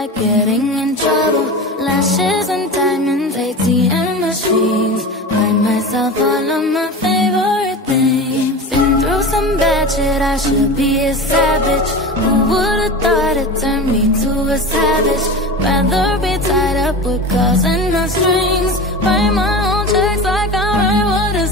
like getting in trouble. Lashes and diamonds, ATM machines. Buy myself all of my favorite things. Been through some bad shit, I should be a savage. Who would've thought it turned me to a savage? Rather be tied up with calls and no strings. Write my own checks like I write what I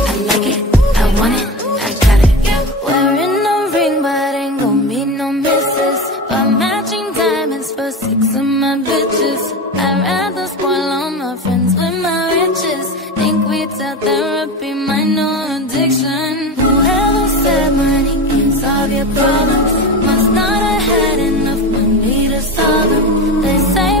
They say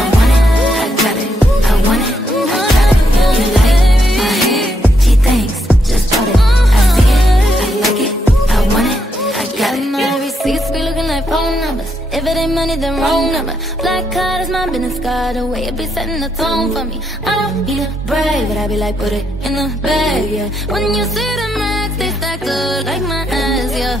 Ain't money, then wrong number. Black card is my business card. The way it be setting the tone for me. I don't need a brag, but I be like, put it in the bag, yeah. When you see the max, they stack up like my ass, yeah.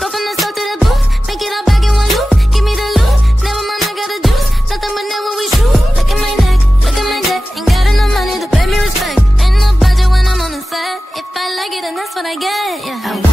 Go from the south to the booth, make it all back in one loop. Give me the loot, never mind, I got a juice. Nothing but never we shoot. Look at my neck, look at my neck. Ain't got enough money to pay me respect. Ain't no budget when I'm on the set. If I like it, then that's what I get, yeah.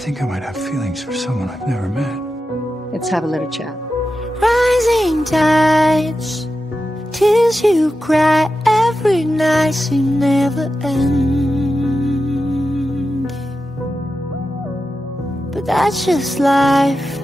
Think I might have feelings for someone I've never met. Let's have a little chat. Rising tides, tears you cry every night seem never end. But that's just life.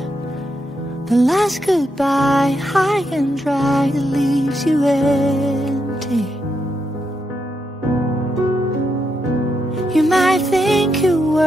The last goodbye, high and dry, that leaves you empty.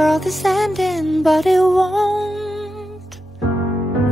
World is ending, but it won't.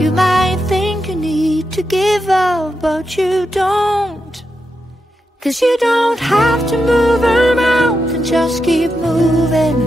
You might think you need to give up, but you don't. Cause you don't have to move a mountain, just keep moving.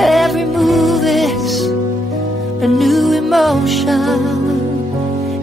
Every move is a new emotion.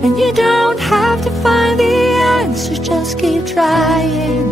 And you don't have to find the answers, just keep trying.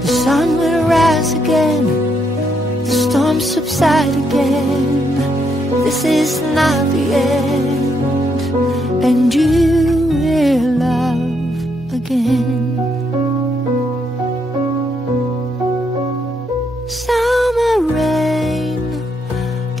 The sun will rise again, subside again. This is not the end, and you will love again. Summer rain,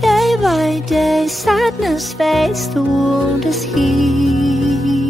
day by day, sadness fades, the wound is healing,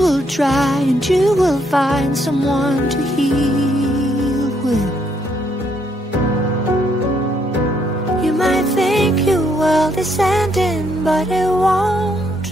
will dry, and you will find someone to heal with. You might think your world is ending, but it won't.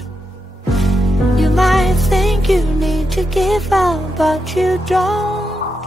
You might think you need to give up, but you don't.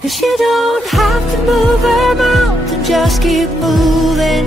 Cause you don't have to move a mountain, just keep moving.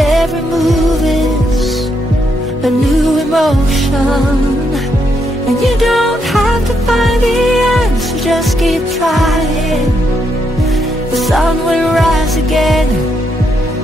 Every move is a new emotion. And you don't have to find the answer, just keep trying. The sun will rise again,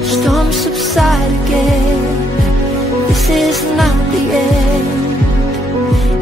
storms subside again. This is not the end,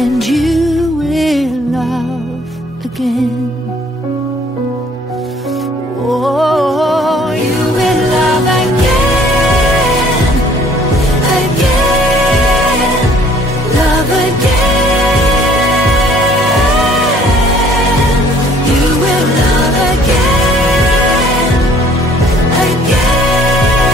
and you will love again.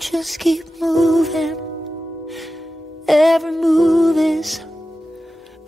Just keep moving. Every move is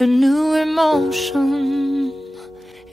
a new emotion.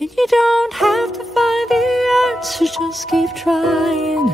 And you don't have to find the answer, just keep trying.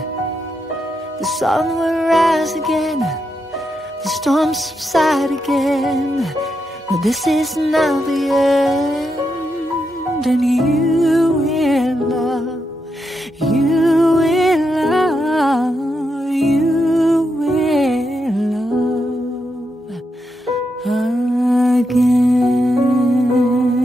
The sun will rise again, the storms subside again. But this is not the end, and you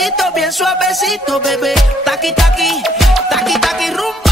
Besito bien suavecito, bebé. Taqui taqui, taqui taqui rumba.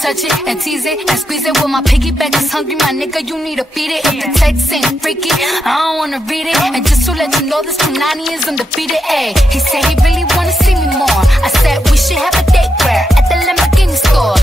Touch it and tease it and squeeze it. Well, my piggyback is hungry, my nigga. You need to feed it. If the text ain't freaky, I don't wanna read it. And just to let you know, this Punani is undefeated. Ayy, he said he really wanna see me more. I said we should have a date where at the Lamborghini store.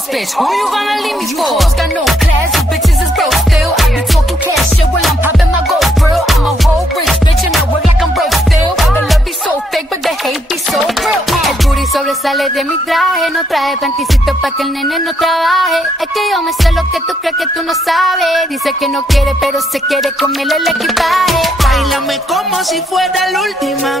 Bitch. Who you gonna leave me for? Hoes got no class, you bitches is broke still. I be talking cash shit while I'm popping my gold grill. I'm a whole rich bitch and I work like I'm broke still. The love be so fake, but the hate be so real. El booty sobresale de mi traje, no traje panticito pa' que el nene no trabaje. Es que yo me sé lo que tú crees no sabes. Dice que no quiere, pero se quiere comerle el equipaje. Báilame como si fuera la última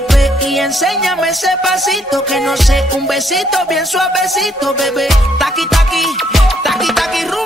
vez y enséñame ese pasito que no sé, un besito bien suavecito, bebé. Taqui taqui, taqui taqui rumba.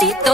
Bien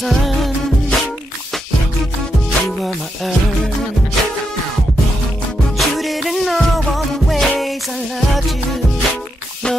sun, you were my earth. You didn't know all the ways I loved you, no.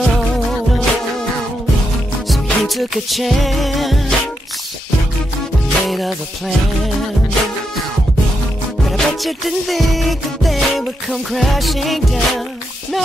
So you took a chance made other plans. But I bet you didn't think that they would come crashing down, no.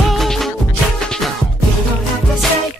You don't have to say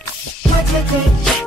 what you think.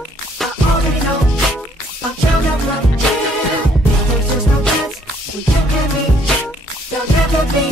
There'll never be.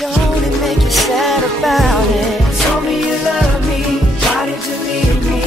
Don't it make you sad about it? Told me you love me. Why did you leave me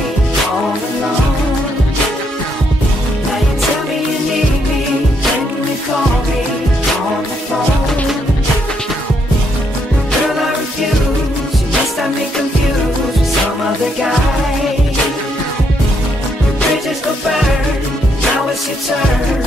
all alone? Now you tell me you need me when you call me on the phone. Girl, I refuse. You must have me confused with some other guy bridges go burn. Now it's your turn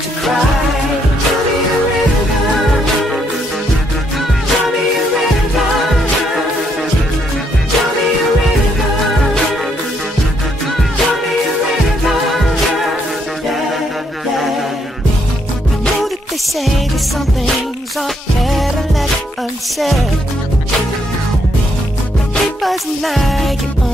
to cry.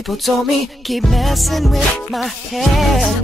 People told me keep messing with my head.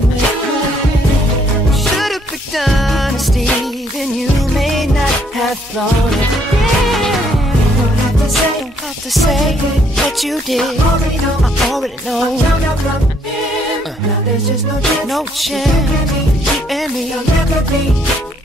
Should've picked honesty, then you may not have thrown it. Yeah. Don't have to say, don't have to say what you did. I already know. I already know. I out. Uh. Now there's just no chance. No chance. You and me. You'll never be.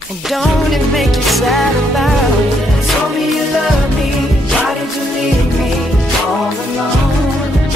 And don't it make you sad about it? Told me you love me. Why did you leave me all alone?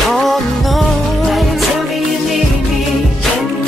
Oh, now you tell me you need me.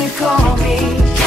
You call me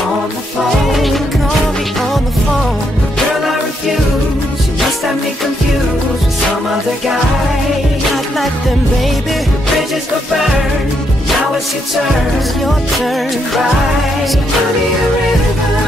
on the phone. Call me on the phone. Girl, I refuse. You must have me confused with some other guy. Not like them, baby. The bridges go burn. Now it's your turn. It's your turn to cry. So tell me a river.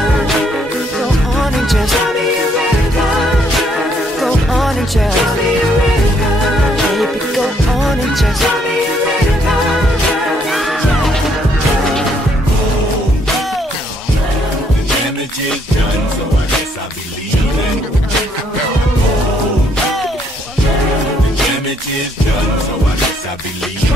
Go on and just tell me a river. Go on and just tell me a river. Baby, go on and just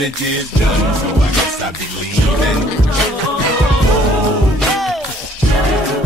The damage is done, so I guess I'll be leaving.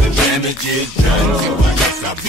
The damage is done, so I guess I'll be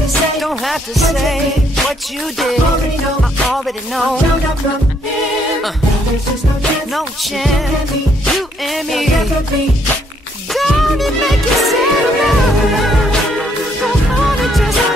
leaving. Don't have to say what you did. I already know. I already know. Uh, no chance. You and me. Don't it make you sad about Go on and just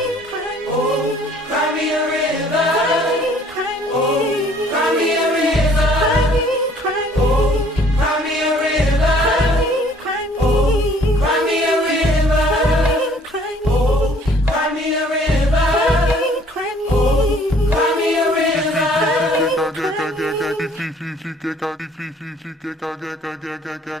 que ca fi fi fi que ca que ca que ca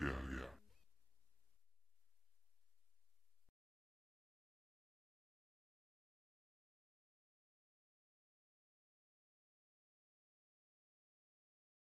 que